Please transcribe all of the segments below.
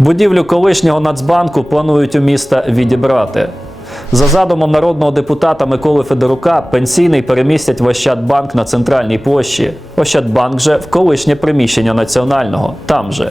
Будівлю колишнього Нацбанку планують у міста відібрати. За задумом народного депутата Миколи Федорука, пенсійний перемістять в Ощадбанк на центральній площі. Ощадбанк же в колишнє приміщення національного, там же.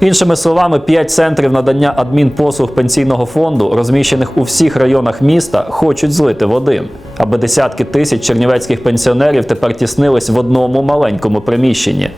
Іншими словами, п'ять центрів надання адмінпослуг пенсійного фонду, розміщених у всіх районах міста, хочуть злити в один, аби десятки тисяч чернівецьких пенсіонерів тепер тіснились в одному маленькому приміщенні.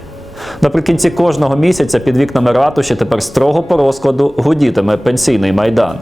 Наприкінці кожного місяця під вікнами ратуші тепер строго по розкладу гудітиме пенсійний майдан.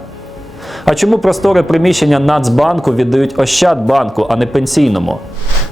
А чому простори приміщення Нацбанку віддають Ощадбанку, а не пенсійному?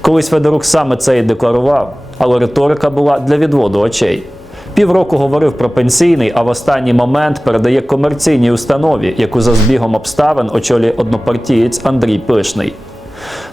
Колись Федорук саме це і декларував, але риторика була для відводу очей. Півроку говорив про пенсійний, а в останній момент передає комерційній установі, яку за збігом обставин очолює однопартієць Андрій Пишний.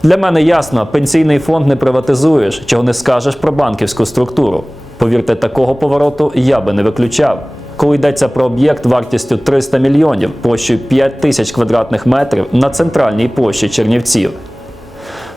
Для мене ясно, пенсійний фонд не приватизуєш, чого не скажеш про банківську структуру. Повірте, такого повороту я би не виключав. Коли йдеться про об'єкт вартістю 300 мільйонів, площею 5 тисяч квадратних метрів на центральній площі Чернівців.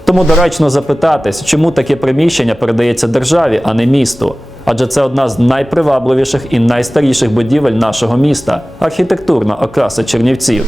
Тому доречно запитатись, чому таке приміщення передається державі, а не місту. Адже це одна з найпривабливіших і найстаріших будівель нашого міста архітектурна окраса Чернівців.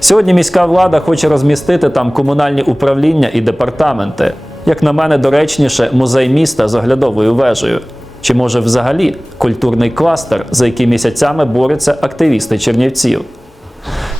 Сьогодні міська влада хоче розмістити там комунальні управління і департаменти. Як на мене, доречніше музей міста з оглядовою вежею. Чи може взагалі культурний кластер, за який місяцями борються активісти Чернівців?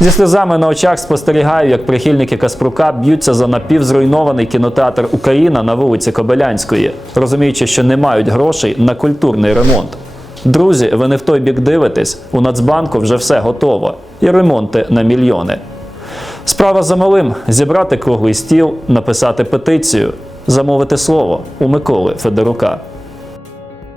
Зі сльозами на очах спостерігаю, як прихильники Каспрука б'ються за напівзруйнований кінотеатр Україна на вулиці Кобилянської, розуміючи, що не мають грошей на культурний ремонт. Друзі, ви не в той бік дивитесь, у Нацбанку вже все готово, і ремонти на мільйони. Справа за малим зібрати круглий стіл, написати петицію, замовити слово у Миколи Федорука.